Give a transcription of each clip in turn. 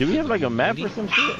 Do we have like a map or some shit?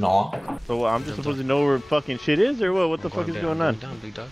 No. So what, I'm just supposed to know where fucking shit is or what? What the fuck is going on? Down, big dog.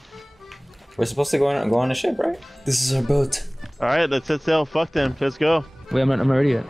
We're supposed to go on, go on a ship, right? This is our boat. Alright, let's set sail. Fuck them. Let's go. Wait, I'm not, I'm not ready yet.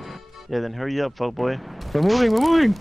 Yeah, then hurry up, fuck boy. We're moving, we're moving.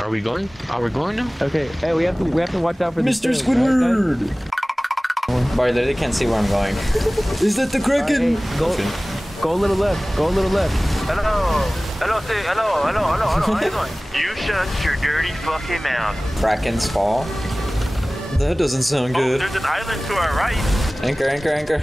Are we going? Are we going now? Okay, hey, we have to we have to watch out for Mr. these sails, right, guys? Squidward! But I literally can't see where I'm going. is that the Kraken? Hey, go, go a little left. Go a little left. Hello. Hello, say hello, hello, hello, hello. How you doing? You shut your dirty fucking mouth. Kraken's fall. That doesn't sound Oh, good. there's an island to our right. Anchor, anchor, anchor.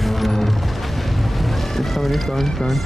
It's coming, it's coming, it's coming.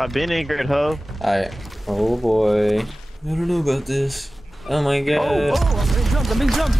I've been anchored, ho. I. Oh boy. I don't know about this. Oh my Oh, god. oh, I'm being jumped, I'm being jumped.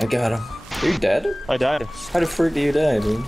I got him. Are you dead? I died. How the frick do you die, dude?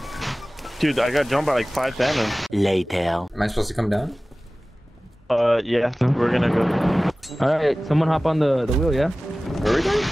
Dude, I got jumped by like five phantoms. Am I supposed to come down? Uh, yeah, we're gonna go. Alright, someone hop on the, the wheel, yeah? Where are we going?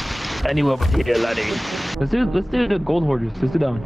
Anywhere but here, laddie. Let's do let's do the gold hoarders. Let's do that one.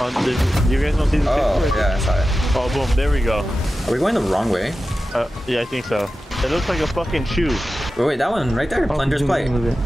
On the, you guys don't see the Oh, picture? yeah, I saw it. Oh, boom, there we go. Are we going the wrong way? Uh, yeah, I think so. It looks like a fucking shoe. Wait, wait, that one right there. Plunder's zoom in a Plate.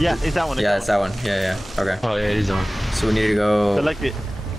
Yeah, it's that one. Yeah, it's that one. Yeah, yeah. Okay. Oh yeah, it is on. So we need to go Select it.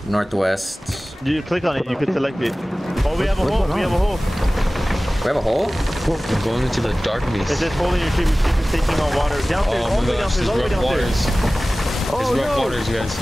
Northwest. You click on it, you can select it. Oh, we have a What's hole. We have a hole. We have a hole? We're going into the It darkness. says holding your ship, your ship is taking on water. Downstairs, Oh all the my way gosh, downstairs, there's all the way rough downstairs. waters. Oh There's rough no! waters, you guys.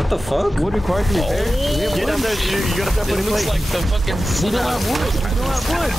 What the fuck? Wood required to oh. repair. Do we have Get wood? downstairs, you, you gotta start It putting looks plates. like the fucking We don't have wood. We don't have wood.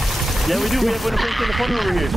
Yeah, we do. We have wood plates in the corner over here.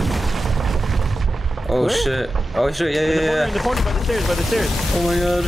Oh shit. Oh shit, yeah, In the corner, yeah, in the corner, by the stairs, by the stairs. Oh my god.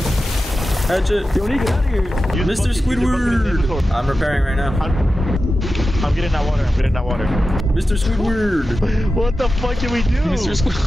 Hatchet. Yo, we need to get out of here. Use Mr. bucket, use the bucket in the Squidward. I'm repairing right now. I'm, I'm getting that water. I'm getting that water. Mr. Squidward. What the fuck can we do? Mr. Squid.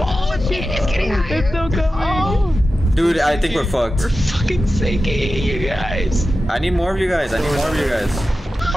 Oh shit! It's getting higher. It's still coming. Oh. Dude, I think we're fucked. We're fucking sinking, you guys. I need more of you guys. I need more of you guys. All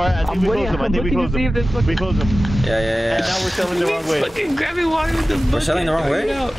right, I think I'm we waiting- closed them. I think we looking to closed see if them. We closed them. Yeah, yeah, yeah. And now we're selling the wrong way. Fucking grabbing water with the bucket. We're selling the wrong way? Out.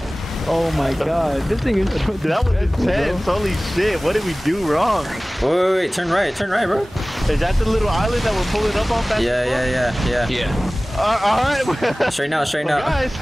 Oh my god, this thing is. Dude, that was intense. Holy shit. What did we do wrong? Wait, wait, wait. Turn right. Turn right, bro. Is that the little island that we're pulling up on fast? Yeah, yeah, yeah, yeah. Yeah. Uh, all right. Straight now, straight now. Guys.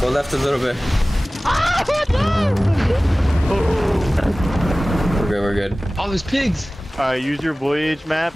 Go left a little bit. We're good, we're good. All those pigs. All right, use your voyage map.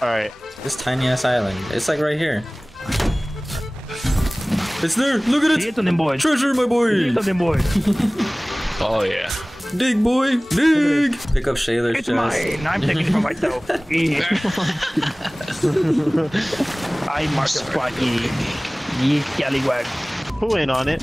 All right. This tiny ass island. It's like right here. It's there. Look at it. something, boy. Treasure, my boy. something, boy. Oh yeah. Dig, boy. Dig. Pick up Shayler's It's chest. mine. I'm taking it for myself. I mark the spot, ye. Ye scallywag. Who ain't on it?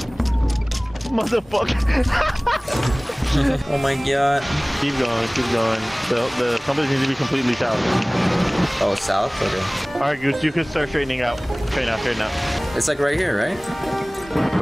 Motherfucker. Oh my god. keep going. Keep going. The the compass needs to be completely south. Oh, south? Okay. All right, Goose. You can start straightening out. Straighten out. Straighten out. It's like right here, right?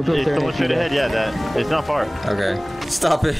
It's the one straight ahead. Yeah, that. It's not far. Okay. Stop it.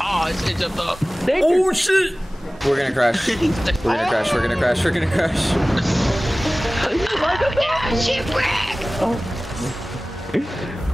Oh, it, it jumped up. oh shit! We're gonna crash. We're gonna crash. We're gonna crash. We're gonna crash.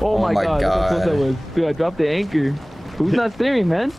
Oh my, oh my god, look how close God. that was. Dude, I dropped the anchor. Who's not steering, man?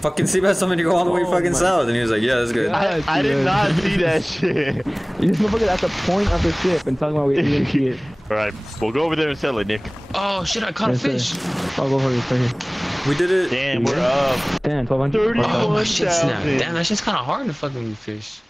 Fucking Seabass told me to go all the way Oh fucking south, and he was like, "Yeah, that's good." God. I, I did not see that shit. You just motherfucker at the point of the ship and talking about we didn't see it. All right, we'll go over there and sell it, Nick. Oh shit! I caught a Yes, sir. fish. I'll go for this right here. We did it. Damn, we're up. Damn, 1200. Thirty. Oh, my shit snapped. 1,000. Damn, that shit's kind of hard to fucking fish.